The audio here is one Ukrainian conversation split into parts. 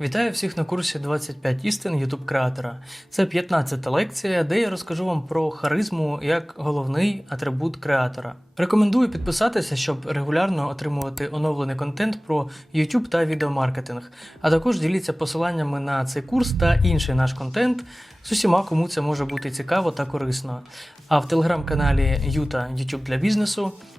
Вітаю всіх на курсі 25 істин YouTube креатора. Це 15-та лекція, де я розкажу вам про харизму як головний атрибут креатора. Рекомендую підписатися, щоб регулярно отримувати оновлений контент про YouTube та відеомаркетинг. А також діліться посиланнями на цей курс та інший наш контент з усіма, кому це може бути цікаво та корисно. А в телеграм-каналі Юта YouTube для бізнесу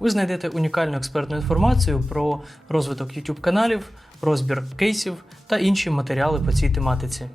ви знайдете унікальну експертну інформацію про розвиток YouTube каналів, розбір кейсів та інші матеріали по цій тематиці.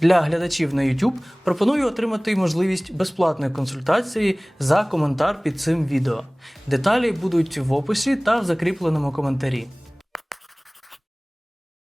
Для глядачів на YouTube пропоную отримати можливість безплатної консультації за коментар під цим відео. Деталі будуть в описі та в закріпленому коментарі.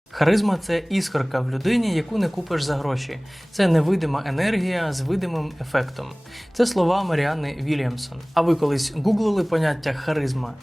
Харизма це іскорка в людині, яку не купиш за гроші. Це невидима енергія з видимим ефектом. Це слова Маріани Вільямсон. А ви колись гуглили поняття харизма?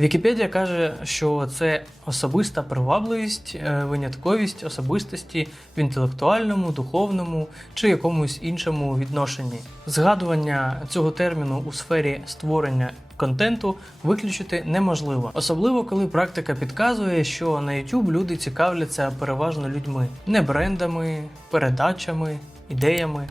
Вікіпедія каже, що це особиста привабливість, е, винятковість особистості в інтелектуальному, духовному чи якомусь іншому відношенні. Згадування цього терміну у сфері створення контенту виключити неможливо, особливо коли практика підказує, що на YouTube люди цікавляться переважно людьми, не брендами, передачами, ідеями.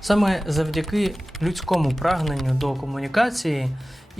Саме завдяки людському прагненню до комунікації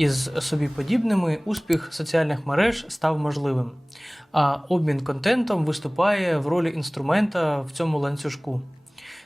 із собі подібними успіх соціальних мереж став можливим. А обмін контентом виступає в ролі інструмента в цьому ланцюжку.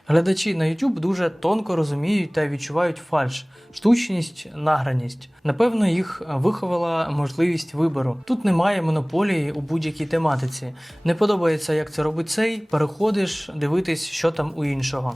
Глядачі на YouTube дуже тонко розуміють та відчувають фальш, штучність, награність. Напевно, їх виховала можливість вибору. Тут немає монополії у будь-якій тематиці. Не подобається, як це робить цей, переходиш дивитись, що там у іншого.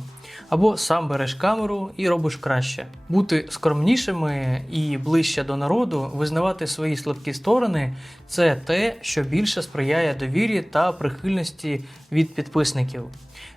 Або сам береш камеру і робиш краще. Бути скромнішими і ближче до народу, визнавати свої слабкі сторони це те, що більше сприяє довірі та прихильності від підписників.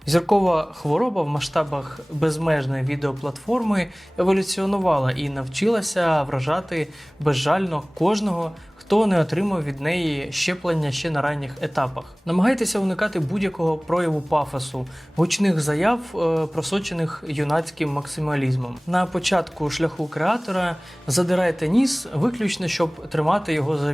Зіркова хвороба в масштабах безмежної відеоплатформи еволюціонувала і навчилася вражати безжально кожного, хто не отримав від неї щеплення ще на ранніх етапах. Намагайтеся уникати будь-якого прояву пафосу, гучних заяв, е, просочених юнацьким максималізмом. На початку шляху креатора задирайте ніс виключно, щоб тримати його за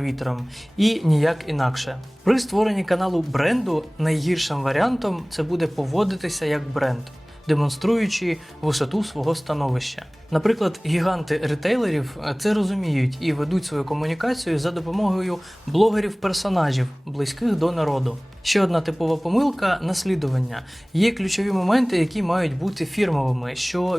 вітром, і ніяк інакше. При створенні каналу бренду найгіршим варіантом це буде поводитися як бренд. Демонструючи висоту свого становища. Наприклад, гіганти ретейлерів е, це розуміють і ведуть свою комунікацію за допомогою блогерів-персонажів, близьких до народу. Ще одна типова помилка наслідування. Є ключові моменти, які мають бути фірмовими, що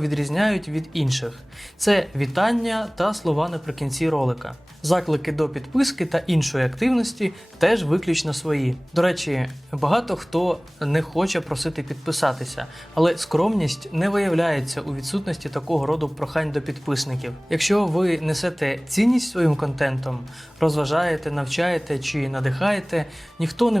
відрізняють від інших. Це вітання та слова наприкінці ролика. Заклики до підписки та іншої активності теж виключно свої. До речі, багато хто не хоче просити підписатися, але скромність не виявляється у відсутності такого роду прохань до підписників. Якщо ви несете цінність своїм контентом, розважаєте, навчаєте чи надихаєте, ніхто не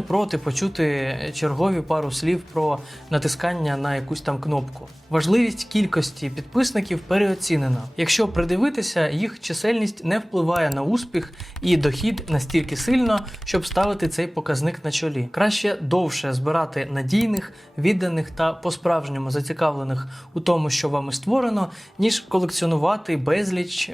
проти почути чергові пару слів про натискання на якусь там кнопку. Важливість кількості підписників переоцінена. Якщо придивитися, їх чисельність не впливає на успіх і дохід настільки сильно, щоб ставити цей показник на чолі. Краще довше збирати надійних, відданих та по-справжньому зацікавлених у тому, що вами створено, ніж колекціонувати безліч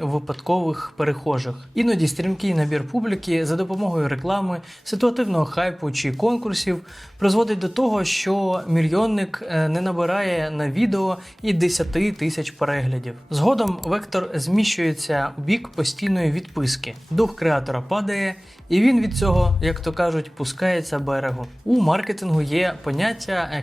випадкових перехожих. Іноді стрімкий набір публіки за допомогою реклами, ситуативного хайпу чи конкурсів призводить до того, що мільйонник е, не набирає на відео і 10 тисяч переглядів. Згодом вектор зміщується у бік постійної відписки. Дух креатора падає, і він від цього, як то кажуть, пускається берегу. У маркетингу є поняття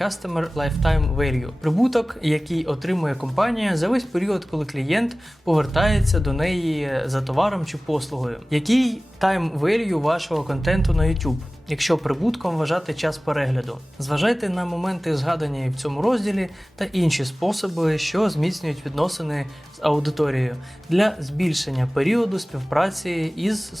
Customer Lifetime Value – прибуток, який отримує компанія за весь період, коли клієнт повертається до неї за товаром чи послугою. Який time value вашого контенту на YouTube? Якщо прибутком вважати час перегляду, зважайте на моменти, згадані в цьому розділі, та інші способи, що зміцнюють відносини з аудиторією для збільшення періоду співпраці із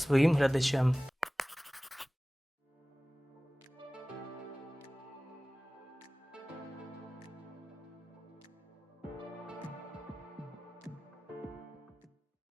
своїм глядачем.